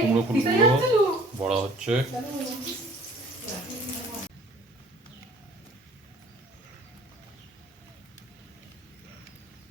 কুমড়ো ফুলগুলো বড় হচ্ছে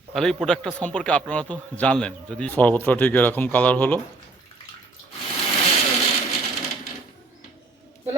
তাহলে এই প্রোডাক্টটা সম্পর্কে আপনারা তো জানলেন। যদি সর্বত্র ঠিক এরকম কালার হলো।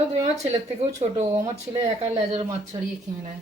তুমি আমার ছেলের থেকেও ছোট। আমার ছেলে একা লেজার মাছ ছাড়িয়ে খেয়ে নেয়।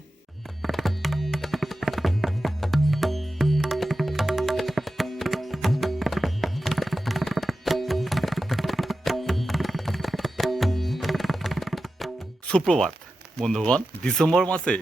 সুপ্রভাত, বন্ধুগণ। ডিসেম্বর মাসে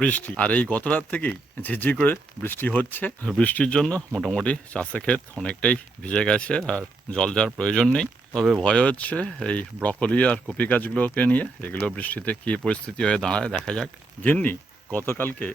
বৃষ্টি। আর এই গত রাত থেকেই ঝিরঝির করে বৃষ্টি হচ্ছে। বৃষ্টির জন্য মোটামুটি চাষে ক্ষেত অনেকটাই ভিজে গেছে আর জল যাওয়ার প্রয়োজন নেই। তবে ভয় হচ্ছে এই ব্রকলি আর কপি গাছগুলোকে নিয়ে। এগুলো বৃষ্টিতে কী পরিস্থিতি হয়ে দাঁড়ায় দেখা যাক। গিন্নি, গতকালকে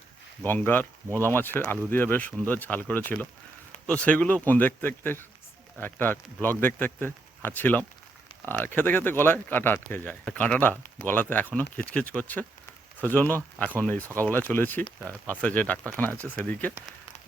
গঙ্গার মোলা মাছের আলু দিয়ে বেশ সুন্দর ঝাল করেছিল। তো সেগুলো কোন দেখতে দেখতে, একটা ব্লগ দেখতে দেখতে খাচ্ছিলাম। আর খেতে খেতে গলায় কাঁটা আটকে যায়। কাঁটাটা গলাতে এখনও খিচখিচ করছে। সেজন্য এখন এই সকালবেলায় চলেছি। পাশে যে ডাক্তারখানা আছে সেদিকে।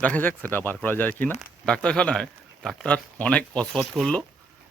দেখা যাক সেটা বার করা যায় কি না ডাক্তারখানায় ডাক্তার অনেক কসরত করল,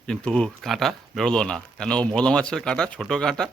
কিন্তু কাঁটা বেরোলো না। কেন? মোলা মাছের কাঁটা, ছোটো কাঁটা,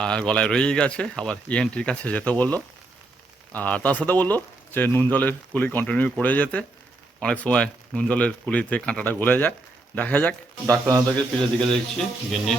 আর গলায় রয়েই গেছে। আবার ইএনটির কাছে যেতে বলল। আর তার সাথে বলল যে, নুন জলের কুলি কন্টিনিউ করে যেতে। অনেক সময় নুন জলের কুলিতে কাঁটাটা গলে যায়। দেখা যাক। ডাক্তারনাথকে ফিরে দিকে দেখছি। গিন্নি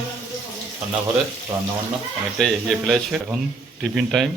রান্নাঘরে রান্নাবান্না অনেকটাই এগিয়ে ফেলেছে। এখন টিফিন টাইম।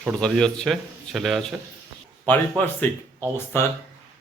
ছোটো দাঁড়িয়ে হচ্ছে ছেলে আছে। পারিপার্শ্বিক অবস্থার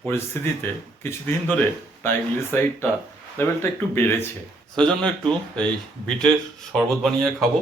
পরিস্থিতিতে কিছুদিন ধরে ট্রাইগ্লিসাইডটা লেভেলটা একটু বেড়েছে। সেজন্য একটু এই বিটের শরবত বানিয়ে খাব।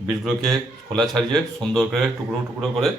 বিটগুলোকে খোলা ছাড়িয়ে সুন্দর করে, টুকরো টুকরো করে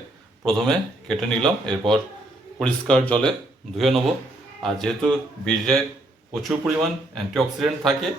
প্রথমে কেটে নিলাম। এরপর পরিষ্কার জলে ধুয়ে নেব। আর যেহেতু বিটে প্রচুর পরিমাণ অ্যান্টিঅক্সিডেন্ট থাকে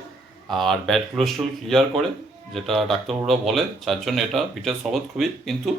আর ব্যাড কোলেস্ট্রল ক্লিয়ার করে, যেটা ডাক্তারবাবুরা বলে, যার জন্য এটা বিটের শরবত খুবই কিন্তু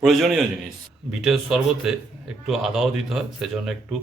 প্রয়োজনীয় জিনিস। বিটের শরবতে একটু আদাও দিতে হয়, সেজন্য একটু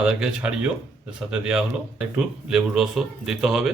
আদাকে ছাড়িয়েও এর সাথে দেওয়া হলো। একটু লেবুর রসও দিতে হবে।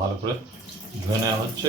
ভালো করে ধুয়ে নেওয়া হচ্ছে।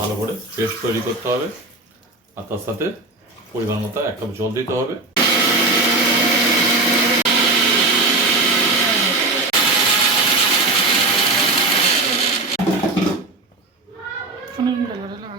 ভালো করে পেস্ট তৈরি করতে হবে। আর তার সাথে পরিমাণ মতো এক কাপ জল দিতে হবে।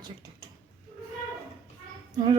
আছে একটু একটু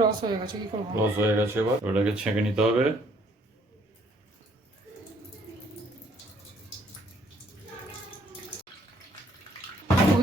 রস হয়ে গেছে কি করব? রস হয়ে গেছে এবার। ওটাকে ছেঁকে নিতে হবে।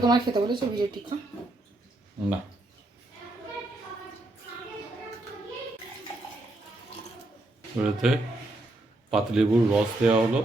তোমার খেতে বলেছ ভিজে টিকা? না। ওটাতে পাতিলেবুর রস দেওয়া হলো।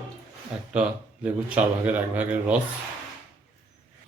একটা লেবুর চার ভাগের এক ভাগের রস।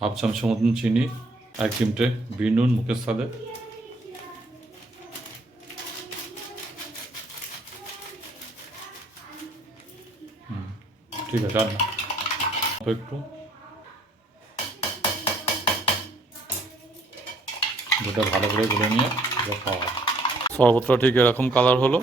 হাফ চামচ মতন চিনি। এক চিমটে বিনুন মুখের সাথে ঠিক আছে আর না একটু। দুটো ভালো করে গুলে নিয়ে খাওয়া। শরবতটা ঠিক এরকম কালার হলো।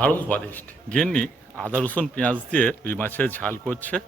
দারুণ স্বাদিষ্ট। গিন্নি, আদা, রসুন, পেঁয়াজ দিয়ে রুই মাছের ঝাল করছে।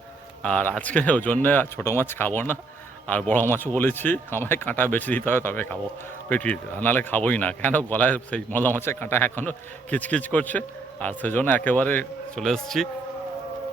আর আজকে ওই জন্যে ছোটো মাছ খাব না। আর বড় মাছও বলেছি, আমায় কাঁটা বেছে দিতে হবে, তবে খাব। পেটির নাহলে খাবোই না। কেন? গলায় সেই মলা মাছের কাঁটা এখনও খিচখিচ করছে। আর সেজন্য একেবারে চলে এসেছি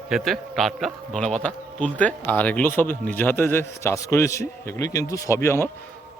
খেতে, টাটকা ধনে পাতা তুলতে। আর এগুলো সব নিজে হাতে যে চাষ করেছি, এগুলি কিন্তু সবই আমার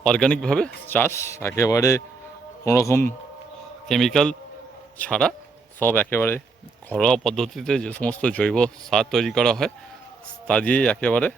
অর্গানিকভাবে চাষ। একেবারে কোনোরকম কেমিক্যাল ছাড়া। সব একেবারে ঘরোয়া পদ্ধতিতে যে সমস্ত জৈব সার তৈরি করা হয়, তা দিয়েই একেবারে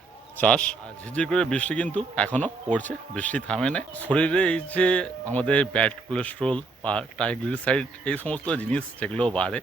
চাষ। ঝিরঝির করে বৃষ্টি কিন্তু এখনও পড়ছে, বৃষ্টি থামে না শরীরে এই যে আমাদের ব্যাড কোলেস্ট্রল বা ট্রাইগ্লিসাইড, এই সমস্ত জিনিস যেগুলো বাড়ে,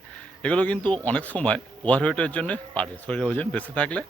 এগুলো কিন্তু অনেক সময় ওভারওয়েটের জন্য বাড়ে। শরীরে ওজন বেশি থাকলে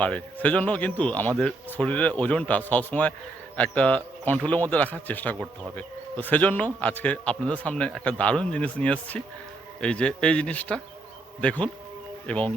বাড়ে। সেজন্য কিন্তু আমাদের শরীরের ওজনটা সবসময় একটা কন্ট্রোলের মধ্যে রাখার চেষ্টা করতে হবে। তো সেজন্য আজকে আপনাদের সামনে একটা দারুণ জিনিস নিয়ে এসেছি। এই যে, এই জিনিসটা দেখুন এবং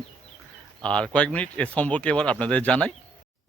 আর কয়েক মিনিট এর সম্পর্কে এবার আপনাদের জানাই।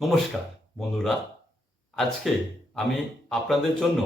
নমস্কার বন্ধুরা, আজকে আমি আপনাদের জন্য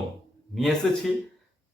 নিয়ে এসেছি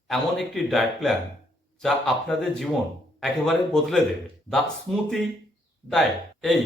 এমন একটি ডায়েট প্ল্যান যা আপনাদের জীবন একেবারে বদলে দেবে। দ্য স্মুতি ডায়েট এই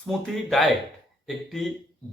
স্মুতি ডায়েট একটি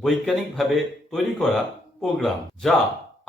বৈজ্ঞানিকভাবে তৈরি করা প্রোগ্রাম যা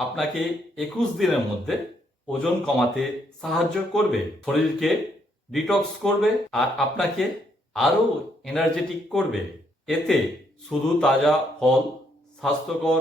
আপনাকে একুশ দিনের মধ্যে ওজন কমাতে সাহায্য করবে। শরীরকে ডিটক্স করবে আর আপনাকে আরও এনার্জেটিক করবে। এতে শুধু তাজা ফল, স্বাস্থ্যকর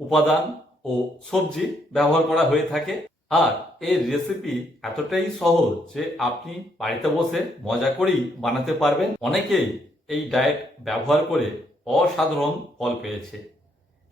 উপাদান ও সবজি ব্যবহার করা হয়ে থাকে। আর এই রেসিপি এতটাই সহজ যে আপনি বাড়িতে বসে মজা করেই বানাতে পারবেন। অনেকেই এই ডায়েট ব্যবহার করে অসাধারণ ফল পেয়েছে।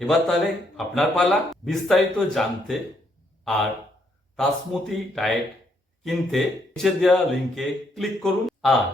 এবার তাহলে আপনার পালা। বিস্তারিত জানতে আর তাসমুতি ডায়েট কিনতে নিচে দেওয়া লিঙ্কে ক্লিক করুন আর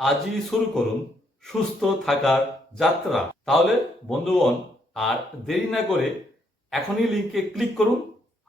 আজই শুরু করুন সুস্থ থাকার যাত্রা। তাহলে বন্ধুগণ, আর দেরি না করে এখনই লিঙ্কে ক্লিক করুন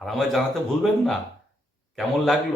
আর আমায় জানাতে ভুলবেন না। কেমন লাগল?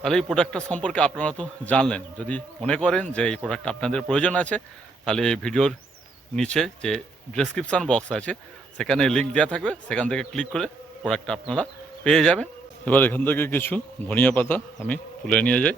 তাহলে এই প্রোডাক্টটা সম্পর্কে আপনারা তো জানলেন। যদি মনে করেন যে এই প্রোডাক্ট আপনাদের প্রয়োজন আছে, তাহলে এই ভিডিওর নিচে যে ডেসক্রিপশান বক্স আছে, সেখানে লিঙ্ক দেওয়া থাকবে। সেখান থেকে ক্লিক করে প্রোডাক্টটা আপনারা পেয়ে যাবেন। এবার এখান থেকে কিছু ধনিয়া পাতা আমি তুলে নিয়ে যাই।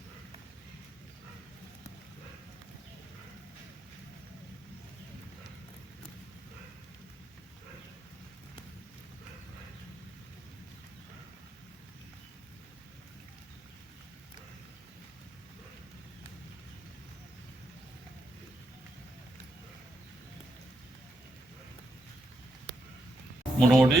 মোটামুটি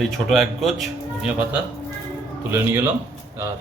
এই ছোট এক গজ ধনিয়া পাতা তুলে নিয়ে গেলাম আর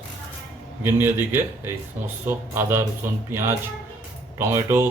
গিন্নির দিকে এই সমস্ত আদা, রসুন, পেঁয়াজ, টমেটো,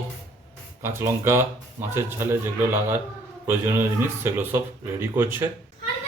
কাঁচা লঙ্কা, মাছের ঝালে যেগুলো লাগার প্রয়োজনীয় জিনিস সেগুলো সব রেডি করছে।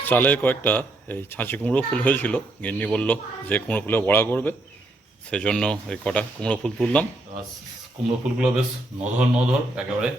চালে কয়েকটা এই ছাঁচি কুমড়ো ফুল হয়েছিল। গিন্নি বলল, যে কুমড়ো ফুলে বড়া করবে, সেজন্য এই কটা কুমড়ো ফুল তুললাম। কুমড়ো ফুলগুলো বেশ নধর নধর, একেবারে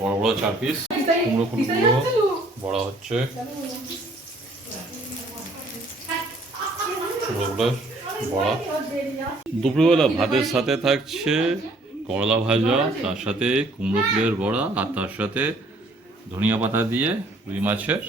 বড় বড় চার পিস কুমড়ো ফুলগুলো বড় হচ্ছে। বড়া। দুপুরবেলা ভাতের সাথে থাকছে করলা ভাজা, তার সাথে কুমড়ো ফুলের বড়া, আর তার সাথে ধনিয়া পাতা দিয়ে রুই মাছের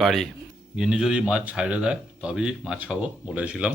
কারি। গিন্নি যদি মাছ ছাড়িয়ে দেয়, তবেই মাছ খাব বলেছিলাম।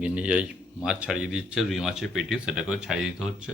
গিন্নি এই মাছ ছাড়িয়ে দিচ্ছে, রুই মাছের পেটি, সেটাকেও ছাড়িয়ে দিতে হচ্ছে,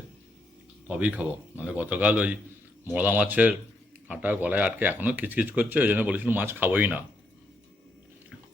তবেই খাব। নাহলে গতকাল ওই মোড়া মাছের আটা গলায় আটকে এখনও খিচখিচ করছে ওই জন্য বলেছিল মাছ খাবোই না।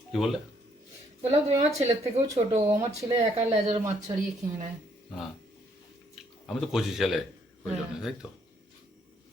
কি বললে? বললাম তুমি আমার ছেলের থেকেও ছোট আমার ছেলে একা লেজার মাছ ছাড়িয়ে খেয়ে নেয়। হ্যাঁ। আমি তো কচি ছেলে ওই জন্য তাই তো?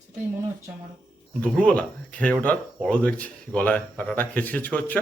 সেটাই মনে হচ্ছে আমারও। দুপুরবেলা খেয়ে ওঠার পরও দেখছি গলায় কাটাটা খিচখিচ করছে।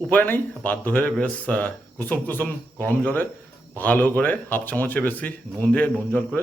উপায় নেই বাধ্য হয়ে বেশ কুসুম কুসুম গরম জলে ভালো করে হাফ চামচে বেশি নুন দিয়ে নুন জল করে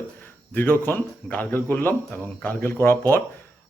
দীর্ঘক্ষণ গার্গেল করলাম এবং গার্গেল করার পর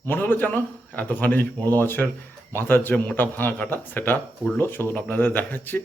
মনে হলো যেন এতখানি মোড়া মাছের মাথার যে মোটা ভাঙা কাটা, সেটা উঠল চলুন আপনাদের দেখাচ্ছি।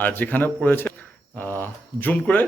আর যেখানে পড়েছে জুম করে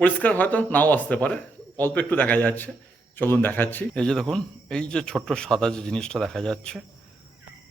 পরিষ্কার হয়তো নাও আসতে পারে। অল্প একটু দেখা যাচ্ছে। চলুন দেখাচ্ছি। এই যে দেখুন, এই যে ছোট্ট সাদা যে জিনিসটা দেখা যাচ্ছে,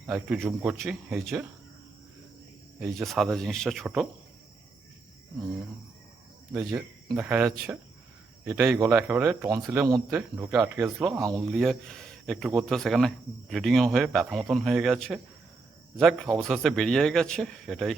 আর একটু জুম করছি, এই যে এই যে সাদা জিনিসটা ছোট। এই যে দেখা যাচ্ছে, এটাই গলা একেবারে টনসিলের মধ্যে ঢুকে আটকে আসলো, আঙুল দিয়ে একটু করতে সেখানে ব্লিডিংও হয়ে, ব্যথা মতন হয়ে গেছে। যাক, অবশেষে বেরিয়ে গেছে এটাই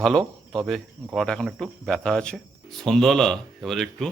ভালো। তবে গলাটা এখন একটু ব্যথা আছে। সন্ধ্যাবেলা এবার একটু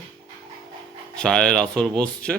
চায়ের আসর বসছে।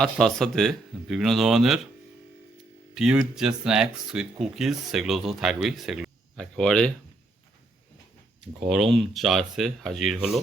আর তার সাথে বিভিন্ন ধরনের উইথ যে স্ন্যাক্স উইথ কুকিজ সেগুলো তো থাকবেই, সেগুলো একেবারে গরম চা এসে হাজির হলো।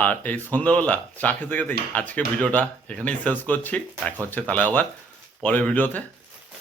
আর এই সন্ধ্যাবেলা চা খেতে খেতেই আজকে ভিডিওটা এখানেই শেষ করছি। দেখা হচ্ছে তাহলে আবার পরের ভিডিওতে।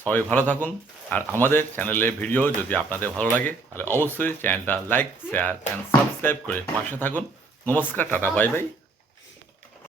সবাই ভালো থাকুন। আর আমাদের চ্যানেলে ভিডিও যদি আপনাদের ভালো লাগে, তাহলে অবশ্যই চ্যানেলটা লাইক, শেয়ার অ্যান্ড সাবস্ক্রাইব করে পাশে থাকুন। নমস্কার, টাটা, বাই বাই।